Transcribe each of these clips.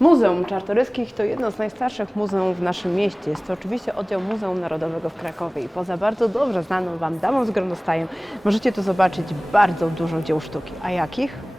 Muzeum Czartoryskich to jedno z najstarszych muzeów w naszym mieście. Jest to oczywiście oddział Muzeum Narodowego w Krakowie i poza bardzo dobrze znaną Wam damą z gronostajem możecie tu zobaczyć bardzo dużo dzieł sztuki. A jakich?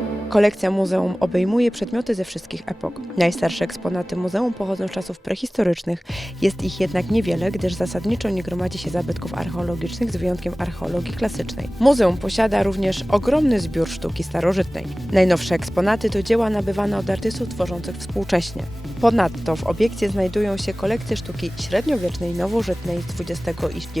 Kolekcja muzeum obejmuje przedmioty ze wszystkich epok. Najstarsze eksponaty muzeum pochodzą z czasów prehistorycznych. Jest ich jednak niewiele, gdyż zasadniczo nie gromadzi się zabytków archeologicznych z wyjątkiem archeologii klasycznej. Muzeum posiada również ogromny zbiór sztuki starożytnej. Najnowsze eksponaty to dzieła nabywane od artystów tworzących współcześnie. Ponadto w obiekcie znajdują się kolekcje sztuki średniowiecznej, nowożytnej z XX i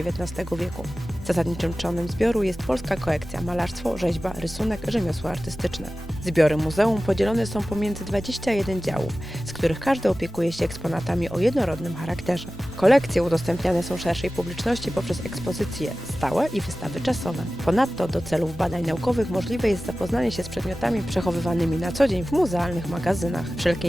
XIX wieku. Zasadniczym trzonem zbioru jest polska kolekcja malarstwo, rzeźba, rysunek, rzemiosło artystyczne. Zbiory muzeum podzielone są pomiędzy 21 działów, z których każdy opiekuje się eksponatami o jednorodnym charakterze. Kolekcje udostępniane są szerszej publiczności poprzez ekspozycje stałe i wystawy czasowe. Ponadto do celów badań naukowych możliwe jest zapoznanie się z przedmiotami przechowywanymi na co dzień w muzealnych magazynach. Wszelkie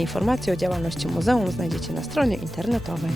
informacje o działalności muzeum znajdziecie na stronie internetowej.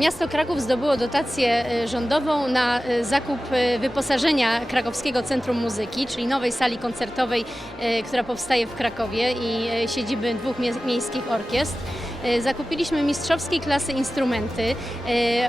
Miasto Kraków zdobyło dotację e, rządową na e, zakup e, wyposażenia Krakowskiego Centrum Muzyki, czyli nowej sali koncertowej, która powstaje w Krakowie i siedziby dwóch mie- miejskich orkiestr. Zakupiliśmy mistrzowskiej klasy instrumenty.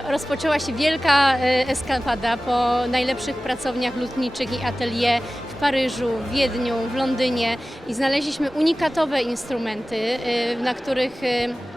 Rozpoczęła się wielka eskapada po najlepszych pracowniach lutniczych i atelier w Paryżu, w Wiedniu, w Londynie i znaleźliśmy unikatowe instrumenty, na których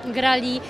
grali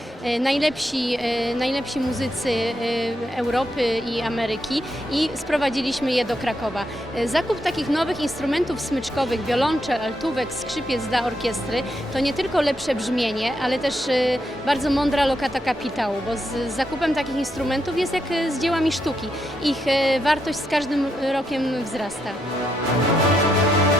najlepsi, e, najlepsi muzycy e, Europy i Ameryki i sprowadziliśmy je do Krakowa. E, Zakup takich nowych instrumentów smyczkowych, wiolonczel, altówek, skrzypiec dla orkiestry to nie tylko lepsze brzmienie, ale też e, bardzo mądra lokata kapitału, bo z zakupem takich instrumentów jest jak e, z dziełami sztuki. Ich e, wartość z każdym rokiem wzrasta.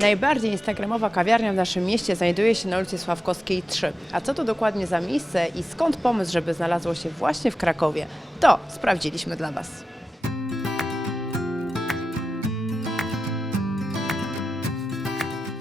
Najbardziej instagramowa kawiarnia w naszym mieście znajduje się na ulicy Sławkowskiej 3. A co to dokładnie za miejsce i skąd pomysł, żeby znalazło się właśnie w Krakowie? To sprawdziliśmy dla Was.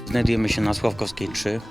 Znajdujemy się na Sławkowskiej 3,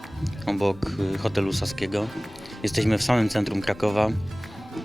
obok y, hotelu Saskiego. Jesteśmy w samym centrum Krakowa.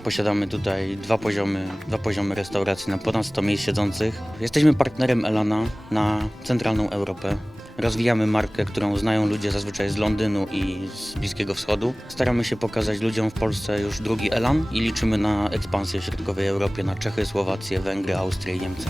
Posiadamy tutaj dwa poziomy, dwa poziomy restauracji na ponad 100 miejsc siedzących. Jesteśmy partnerem Elana na centralną Europę. Rozwijamy markę, którą znają ludzie zazwyczaj z Londynu i z Bliskiego Wschodu. Staramy się pokazać ludziom w Polsce już drugi Elan i liczymy na ekspansję w środkowej Europie, na Czechy, Słowację, Węgry, Austrię i Niemcy.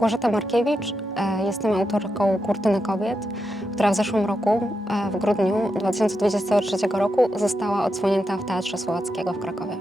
Małgorzata Markiewicz, e, jestem autorką Kurtyny Kobiet, która w zeszłym roku, e, w grudniu 2023 roku została odsłonięta w Teatrze Słowackiego w Krakowie.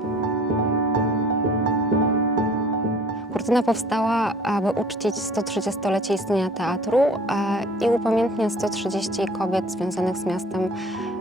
Kurtyna powstała, aby uczcić 130-lecie istnienia teatru e, i upamiętnia 130 kobiet związanych z miastem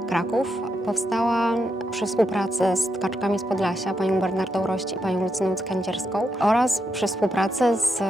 Kraków. Powstała przy współpracy z tkaczkami z Podlasia, panią Bernardą Rość i panią Lucyną Skędzierską oraz przy współpracy z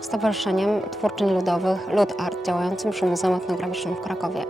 Stowarzyszeniem Twórczyń Ludowych Lud Art działającym przy Muzeum Etnograficznym w Krakowie.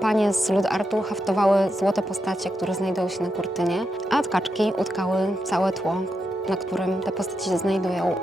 Panie z Lud Artu haftowały złote postacie, które znajdują się na kurtynie, a tkaczki utkały całe tło, na którym te postacie się znajdują.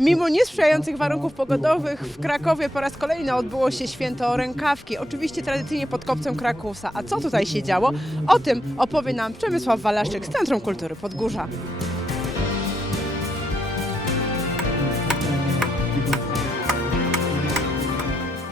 Mimo niesprzyjających warunków pogodowych w Krakowie po raz kolejny odbyło się święto rękawki. Oczywiście tradycyjnie pod kopcem Krakusa. A co tutaj się działo? O tym opowie nam Przemysław Walaszczyk z Centrum Kultury Podgórza.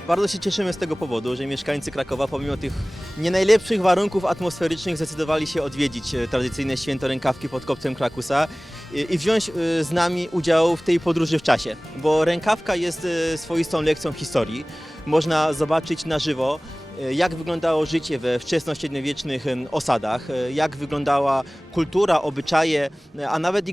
Bardzo się cieszymy z tego powodu, że mieszkańcy Krakowa pomimo tych nie najlepszych warunków atmosferycznych zdecydowali się odwiedzić e, tradycyjne święto rękawki pod kopcem Krakusa i, wziąć e, z nami udział w tej podróży w czasie, bo rękawka jest e, swoistą lekcją historii. Można zobaczyć na żywo e, jak wyglądało życie we wczesnośredniowiecznych osadach, jak wyglądała kultura, obyczaje, a nawet i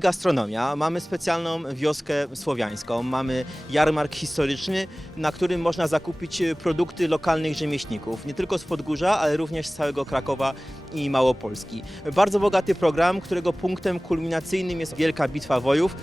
gastronomia. Mamy specjalną wioskę słowiańską, mamy jarmark historyczny, na którym można zakupić produkty lokalnych rzemieślników, nie tylko z Podgórza, ale również z całego Krakowa i Małopolski. Bardzo bogaty program, którego punktem kulminacyjnym jest Wielka Bitwa Wojów.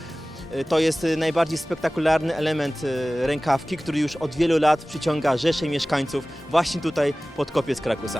E, To jest e, najbardziej spektakularny element e, rękawki, który już od wielu lat przyciąga rzesze mieszkańców właśnie tutaj pod kopiec Krakusa.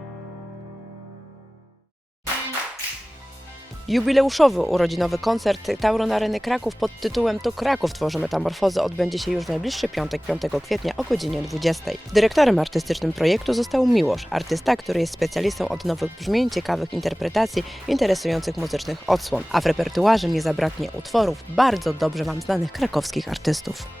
Jubileuszowy urodzinowy koncert Tauron Areny Kraków pod tytułem To Kraków tworzy metamorfozę odbędzie się już w najbliższy piątek, 5 kwietnia o godzinie 20. Dyrektorem artystycznym projektu został Miłosz, artysta, który jest specjalistą od nowych brzmień, ciekawych interpretacji, interesujących muzycznych odsłon. A w repertuarze nie zabraknie utworów bardzo dobrze Wam znanych krakowskich artystów.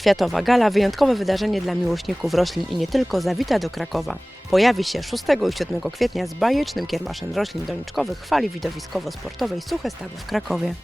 Kwiatowa Gala, wyjątkowe wydarzenie dla miłośników roślin i nie tylko, zawita do Krakowa. Pojawi się 6 i 7 kwietnia z bajecznym kiermaszem roślin doniczkowych w hali widowiskowo-sportowej Suche Stawy w Krakowie.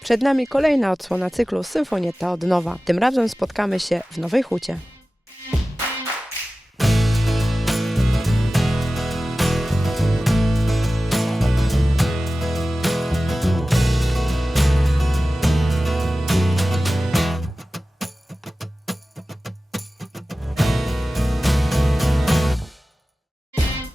Przed nami kolejna odsłona cyklu Symfonietta od nowa. Tym razem spotkamy się w Nowej Hucie.